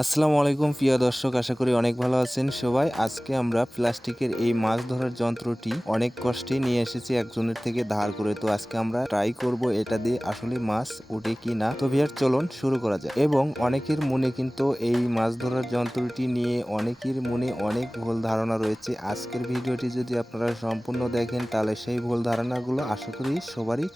আসসালামু আলাইকুম, প্রিয় দর্শক, আশা করি অনেক ভালো আছেন সবাই। আজকে আমরা প্লাস্টিকের এই মাছ ধরার যন্ত্রটি অনেক কষ্টে নিয়ে এসেছি একজনের থেকে ধার করে। তো আজকে আমরা ট্রাই করব এটা দিয়ে আসলে মাছ ওঠে কি না তো ভিয়ার, চলুন শুরু করা যায় এবং অনেকের মনে কিন্তু এই মাছ ধরার যন্ত্রটি নিয়ে অনেকের মনে অনেক ভুল ধারণা রয়েছে। আজকের ভিডিওটি যদি আপনারা সম্পূর্ণ দেখেন, তাহলে সেই ভুল ধারণাগুলো আশা করি সবারই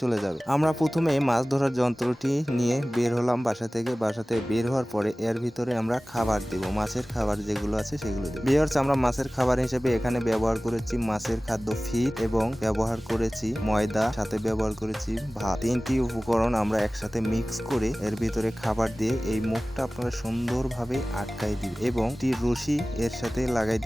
চলে যাবে। আমরা প্রথমে মাছ ধরার যন্ত্রটি নিয়ে বের হলাম বাসা থেকে। বাসাতে বের হওয়ার পরে এর ভিতরে আমরা খাবার দেব, মাছের খাবার যেগুলো আছে সেগুলো দেব। বিয়ার্স আমরা মাছের খাবার হিসেবে এখানে ব্যবহার করেছি মাছের খাদ্য ফিট এবং ব্যবহার করেছি ময়দা, সাথে ব্যবহার করেছি ভাত। তিনটি উপকরণ আমরা একসাথে মিক্স করে এর ভিতরে খাবার দিয়ে এই মুখটা আপনারা সুন্দরভাবে আটকাই দিবেন এবং একটি রশি এর সাথে লাগাই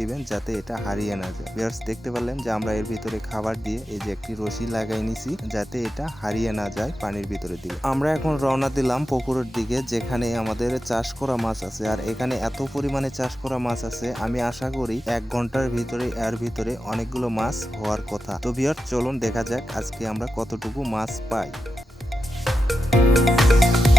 দিবেন যাতে এটা হারিয়ে না যায়। বিয়ার্স দেখতে পারলেন যে আমরা এর ভিতরে খাবার দিয়ে এই যে একটি রশি লাগাই নিছি, যাতে এটা হারিয়ে না যায় পানির ভিতরে দিকে। আমরা এখন রওনা দিলাম পুকুরের দিকে, যেখানে আমাদের চাষ করা মাছ আছে। আর এখানে এত পরিমাণে চাষ করা মাছ আছে, আমি আশা করি এক ঘণ্টার ভিতরে, এর ভিতরে অনেকগুলো মাছ হওয়ার কথা। তো বিয়ার চলুন দেখা যাক আজকে আমরা কতটুকু মাছ পাই।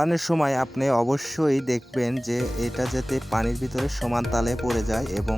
ফালানোর সময় আপনি অবশ্যই দেখবেন যে এটা যাতে পানির ভিতরে সমান তালে পড়ে যায় এবং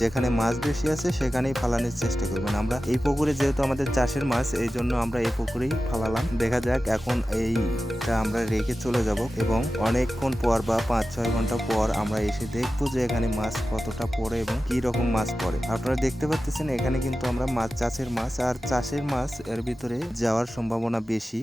যেখানে মাছ বেশি আছে সেখানেই ফালানোর চেষ্টা করবেন। আমরা এই পুকুরে যেহেতু আমাদের চাষের মাছ, এই জন্য আমরা এই পুকুরেই ফালালাম। দেখা যাক এখন এইটা আমরা রেখে চলে যাব এবং অনেকক্ষণ পর বা পাঁচ ছয় ঘণ্টা পর আমরা এসে দেখব যে এখানে মাছ কতটা পড়ে এবং কি রকম মাছ পড়ে। আপনারা দেখতে পাচ্ছেন এখানে কিন্তু আমরা মাছ, চাষের মাছ আর চাষের মাছ এর ভিতরে যাওয়ার সম্ভাবনা বেশি।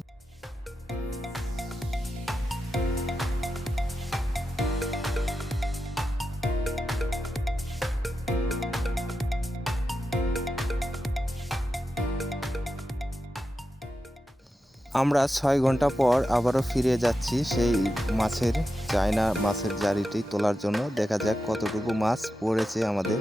আমরা ছয় ঘণ্টা পর আবারও ফিরে যাচ্ছি সেই মাছের চায়না মাছের জারিটি তোলার জন্য। দেখা যাক কতটুকু মাছ পড়েছে আমাদের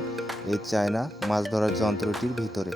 এই চায়না মাছ ধরার যন্ত্রটির ভিতরে।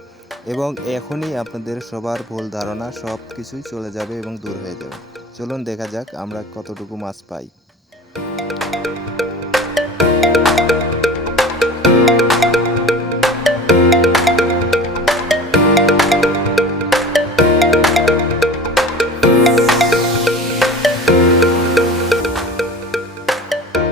এবং এখনই আপনাদের সবার ভুল ধারণা সব কিছুই চলে যাবে এবং দূর হয়ে যাবে। চলুন দেখা যাক আমরা কতটুকু মাছ পাই।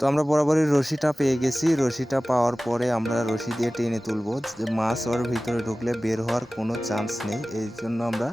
তো আমরা বরাবরই রশিটা পেয়ে গেছি। রশিটা পাওয়ার পরে আমরা রশি দিয়ে টেনে তুলবো। মাছ ওর ভিতরে ঢুকলে বের হওয়ার কোনো চান্স নেই। এই জন্য আমরা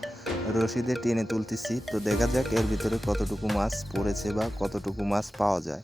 রশি দিয়ে টেনে তুলতেছি। তো দেখা যাক এর ভিতরে কতটুকু মাছ পড়েছে বা কতটুকু মাছ পাওয়া যায়।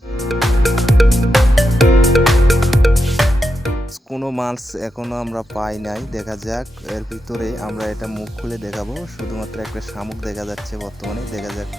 কোনো মাছ এখনও আমরা পাই নাই। দেখা যাক এর ভিতরে আমরা এটা মুখ খুলে দেখাবো। শুধুমাত্র একটা শামুক দেখা যাচ্ছে বর্তমানে। দেখা যাক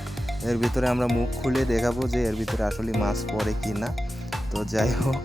এর ভিতরে আমরা মুখ খুলে দেখাবো যে এর ভিতরে আসলে মাছ পড়ে কি না। তো যাই হোক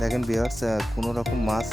দেখেন বিয়ার্স কোনো রকম মাছ,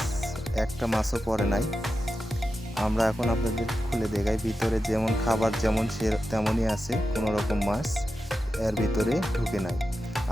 একটা মাছও পড়ে নাই। আমরা এখন আপনাদের খুলে দেখাই, ভিতরে যেমন খাবার যেমন সে, তেমনই আছে কোনো রকম মাছ এর ভিতরে ঢুকে নাই।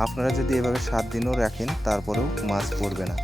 আপনারা যদি এভাবে সাত দিনও রাখেন, তারপরেও মাছ পড়বে না।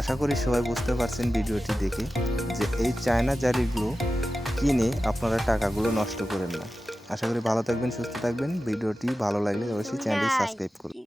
আশা করি সবাই বুঝতে পারছেন ভিডিওটি দেখে যে এই চায়না জারিগুলো কিনে আপনারা টাকাগুলো নষ্ট করেন না। আশা করি ভালো থাকবেন সুস্থ থাকবেন। ভিডিওটি ভালো লাগলে অবশ্যই চ্যানেলটি সাবস্ক্রাইব করুন।